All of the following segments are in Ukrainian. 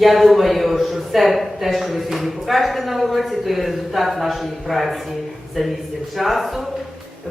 Я думаю, що все те, що ви сьогодні покажете на уроці, то є результат нашої праці за місяць часу.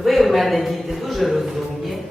Ви в мене діти дуже розумні,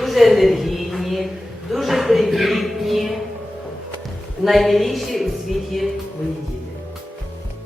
дуже енергійні, дуже привітні, наймиліші у світі мої діти.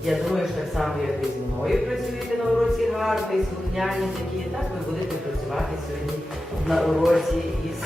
Я думаю, що так само, як ви зі мною працюєте на уроці гарно і слухняні такі, так ви будете працювати сьогодні на уроці із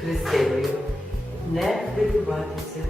Христиною. Не хвилюватися.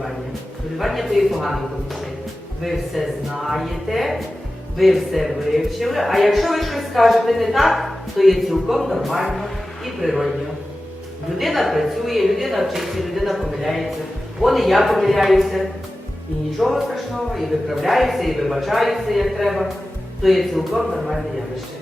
Хвилювання. Хвилювання то є поганий помічник. Ви все знаєте, ви все вивчили, а якщо ви щось скажете не так, то є цілком нормально і природньо. Людина працює, людина вчиться, людина помиляється. Вон і я помиляюся. І нічого страшного, і виправляюся, і вибачаюся, як треба. То є цілком нормальне явище.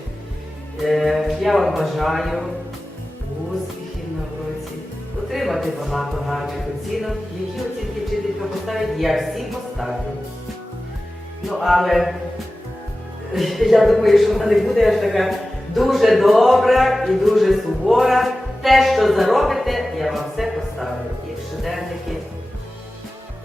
Е, я вам бажаю багато гарних оцінок, які оцінки вчителька поставить, я всі поставлю. Ну, але я думаю, що вона не буде аж така дуже добра і дуже сувора. Те, що заробите, я вам все поставлю. І в щоденники,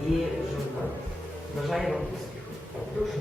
і в журнал. Бажаю вам успіху. Прошу.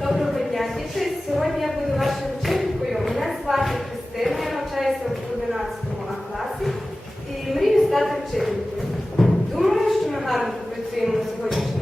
Доброго дня, діти. Сьогодні я буду вашою вчителькою. Мене звати Христина, я навчаюся в 11 А класі і мрію стати вчителькою. Думаю, що ми гарно попрацюємо на сьогоднішньому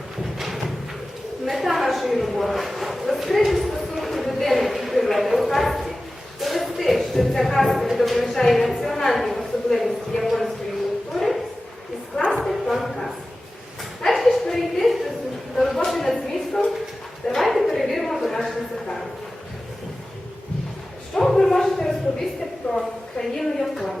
розповісти про країну Японію?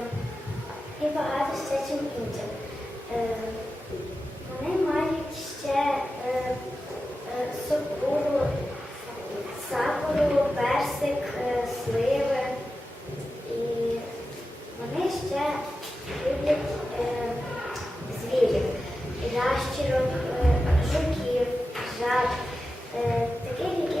таких, які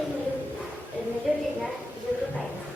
не люблять нас європейці.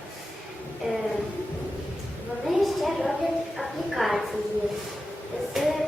Вони ще роблять аплікації з, е,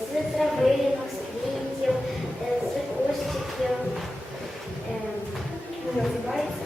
з травинок, з квітів, е, з кущиків. Е, вони називаються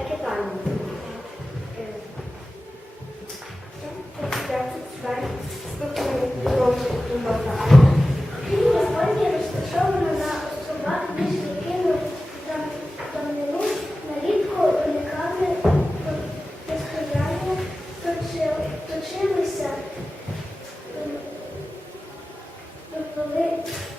екіпами.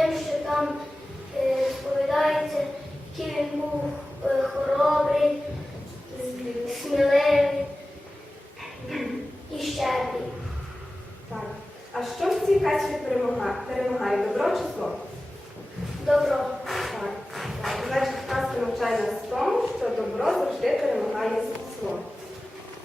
тим, що там е, сповідається, який він був е, хоробрий, сміливий і щедрий. Так. А що в цій качці перемагає? перемагає? Добро чи зло? Добро. Так. Значить, казка навчає нас в тому, що добро завжди перемагає зло.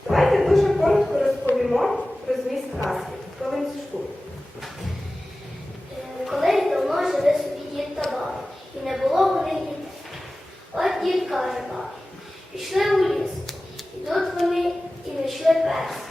Давайте дуже коротко розповімо про зміст казки. По ланцюжку. Коли давно жили собі дід та баба, і не було в них дітей. От дід каже бабі, пішли у ліс, і тут вони і знайшли перс.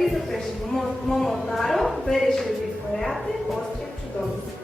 І запишемо. Мо- Момотаро вирішив відкоряти острів чудовиськ.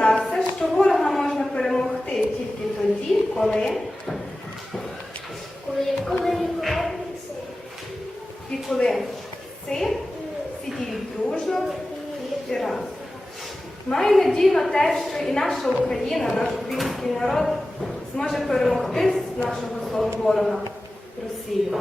Переконався, що ворога можна перемогти тільки тоді, коли Коли коли ніколи і коли всі сидіють дружно і разом. Маю надію на те, що і наша Україна, наш український народ зможе перемогти з нашого злого ворога Росію.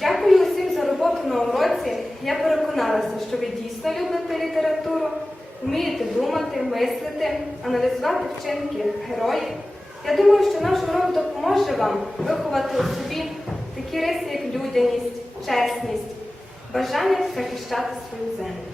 Дякую на уроці. Я переконалася, що ви дійсно любите літературу, вмієте думати, мислити, аналізувати вчинки героїв. Я думаю, що наш урок допоможе вам виховати у собі такі риси, як людяність, чесність, бажання захищати свою землю.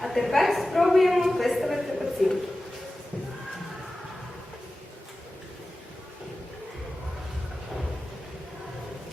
А тепер спробуємо виставити оцінки.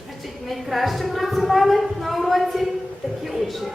Значить, найкраще працювали на уроці такі учні.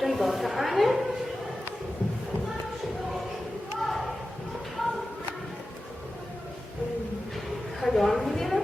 Приндока Аня. Хальон Ангеліна.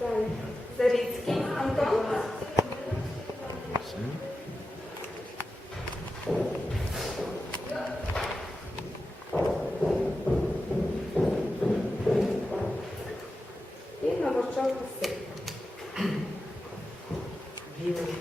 Далі. Зарицький Антон. І Новачок Василь. Білий.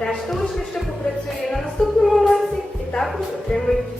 Решта учнів ще попрацює на наступному уроці і також отримують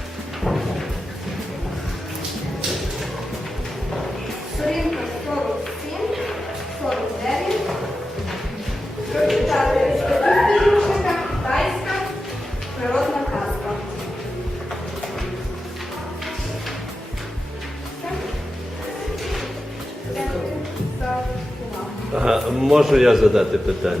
можу я задати питання?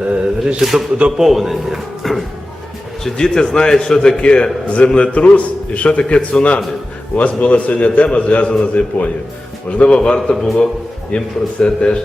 Е, Вірніше, доповнення. Чи діти знають, що таке землетрус і що таке цунамі? У вас була сьогодні тема зв'язана з Японією. Можливо, варто було їм про це теж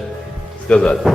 сказати.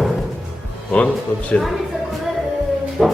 Он взагалі. Е, е.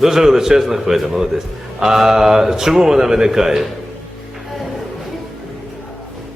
Дуже величезна хвиля, молодець. А чому вона виникає?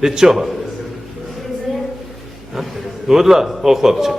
Від чого? Будь ласка, о, хлопчик.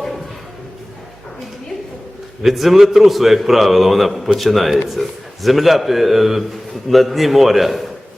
Від землетрусу, як правило, вона починається. Земля е, на дні моря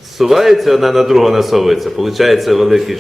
зсувається, одна на другу насовується. Получається великий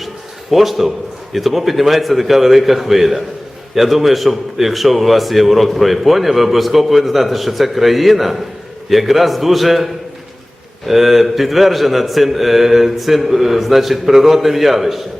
поштовх, і тому піднімається така велика хвиля. Я думаю, що якщо у вас є урок про Японію, ви обов'язково повинні знати, що ця країна якраз дуже е, підтверджена цим, е, цим е, значить, природним явищем.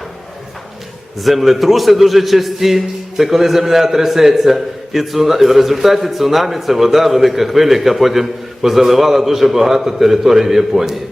Землетруси дуже часті, це коли земля трясеться, і, цуна... в результаті цунамі це вода, велика хвиля, яка потім позаливала дуже багато територій в Японії.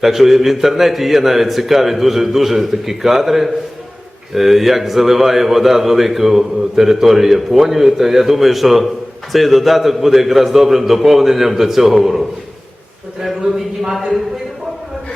Так що в інтернеті є навіть цікаві дуже, дуже такі кадри, як заливає вода велику територію Японії. Я думаю, що цей додаток буде якраз добрим доповненням до цього уроку. То треба було піднімати руку і доповнювати.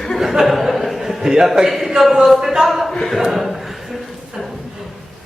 Я так Вчителька була спитала.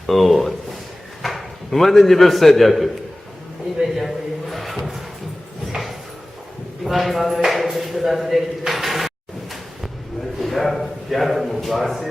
От. У мене ніби все, дякую. І ми дякуємо. Іван Іванович, хоче сказати декілька Я в п'ятому класі,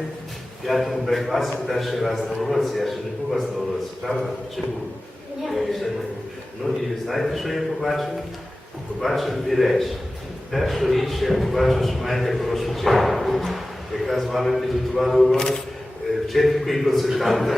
в п'ятому Б класі перший раз на уроці, я ще не був у вас на уроці, правда? Чи був? Ні. Я ще не. Ну і знаєте, що я побачив? Побачив дві речі. Першу річ я побачив, що маєте хорошу вчительку, яка з вами підготувала урок, е, вчительку і консультанта.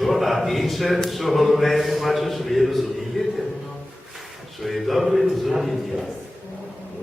Ну, а інше, що головне, я побачив, що ви є розумні. Що є добрі, розумні діти.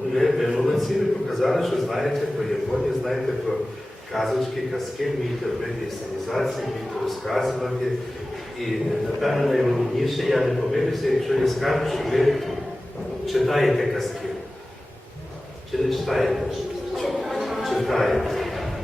Ну, ви молодці, ви показали, що знаєте про Японію, знаєте про казочки, казки, вмієте робити інсценізації, вмієте розказувати. І, напевно, найголовніше, я не помилюся, якщо я скажу, що ви читаєте казки. Чи не читаєте? Читаєте.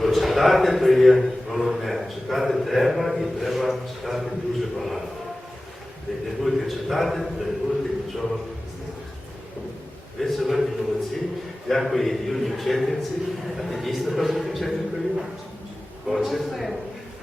Бо читати то є головне. Читати треба і треба читати дуже багато. Як не будете читати, то не будете нічого знати. Ви сьогодні молодці. Дякую юній вчительці. А ти дійсно хочеш вчителькою? Хочеш?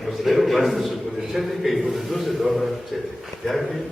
Можливо, бачите, що вчителька і буде дуже добра вчителька. Дякую,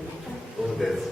молодець.